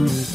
Mm-hmm.